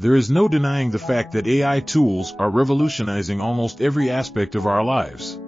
There is no denying the fact that AI tools are revolutionizing almost every aspect of our lives.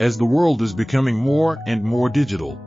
As the world is becoming more and more digital,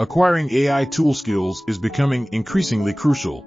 acquiring AI tool skills is becoming increasingly crucial.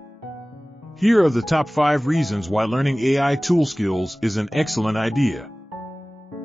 Here are the top 5 reasons why learning AI tool skills is an excellent idea.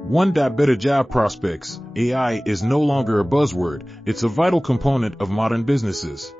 1. Better job prospects. AI is no longer a buzzword, it's a vital component of modern businesses.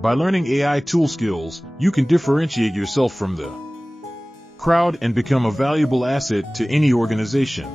By learning AI tool skills, you can differentiate yourself from the crowd and become a valuable asset to any organization.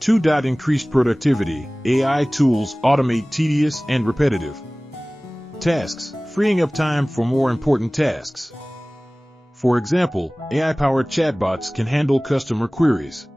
2. Increased productivity. AI tools automate tedious and repetitive tasks, freeing up time for more important tasks. For example, AI-powered chatbots can handle customer queries,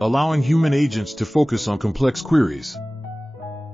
allowing human agents to focus on complex queries.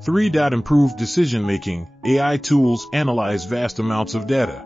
3. Improved decision making. AI tools analyze vast amounts of data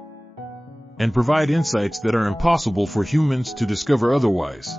and provide insights that are impossible for humans to discover otherwise.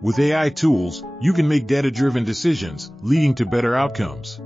With AI tools, you can make data-driven decisions, leading to better outcomes.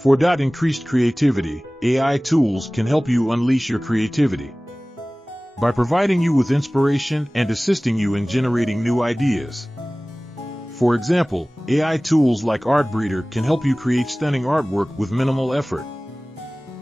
4. Increased creativity. AI tools can help you unleash your creativity by providing you with inspiration and assisting you in generating new ideas. For example, AI tools like Artbreeder can help you create stunning artwork with minimal effort.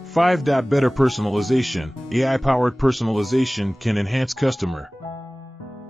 5. Better personalization. AI-powered personalization can enhance customer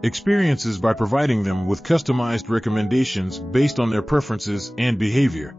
experiences by providing them with customized recommendations based on their preferences and behavior.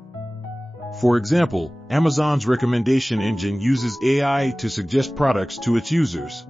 For example, Amazon's recommendation engine uses AI to suggest products to its users.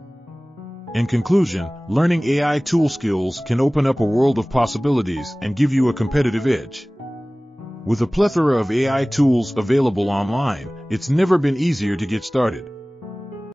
In conclusion, learning AI tool skills can open up a world of possibilities and give you a competitive edge. With a plethora of AI tools available online, it's never been easier to get started.